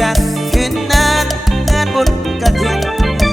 จัดขึ้นนานงานบุญกระถิ่น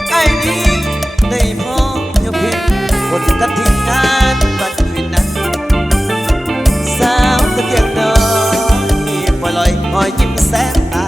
ไอ้นี้ได้พอยกพินบนกระถิ่นั้นบัดคืนนั้นสาวตะเกียงดอกมีปล่อยหอยยิ้มแสนตา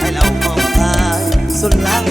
ให้เรามองทายสุดลาง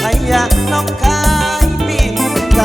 ให้อยากน้องคายมีหัวใจ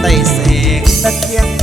ไต่เสกตะเกียง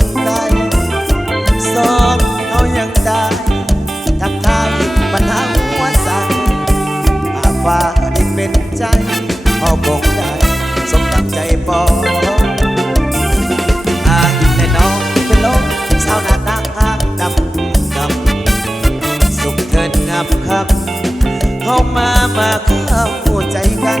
มามาเข้าใจกัน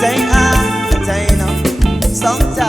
ใจอาใจน้องสองใจ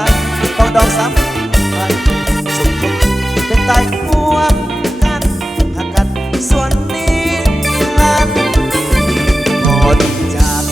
ต้องดองซ้ำไปสุขเป็นตายร่วกันหากกันส่วนนี้นั้นหอดจาก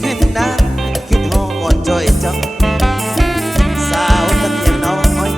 เห็นนั้นคิดหอดจอยจังสาวตะเกียงน้อย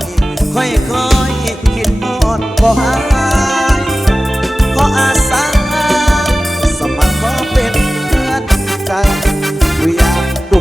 ค่อยค่อยคิดหอดบ่หา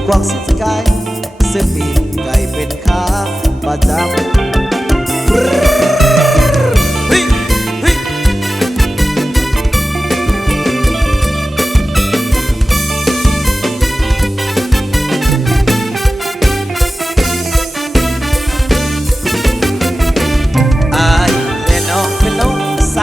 ควักสุดกายเสื้อปีนไก่เป็นขาประจำ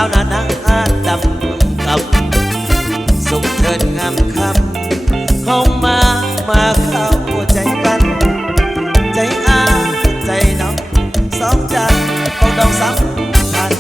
าวนานาอาดำกับสุขเถิดงามคำเข้ามา มาเข้าใจกัน ใจอาใจน้องสองใจเอาดองซ้ำกัน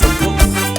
สุข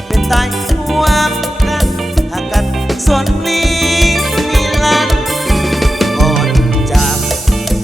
เป็นใจยหวังกันหากันส่วนนี้มีลันคนจาก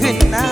ขึ้นนะ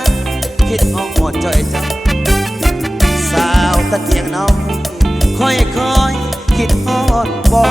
คิดมองหมดจอยจังสาวตะเกียงน้องค่อยๆคิดฮอดบ่า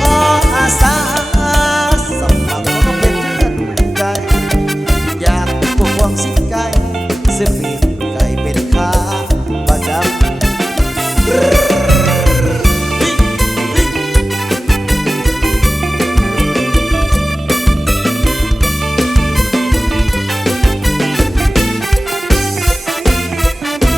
ขออาสา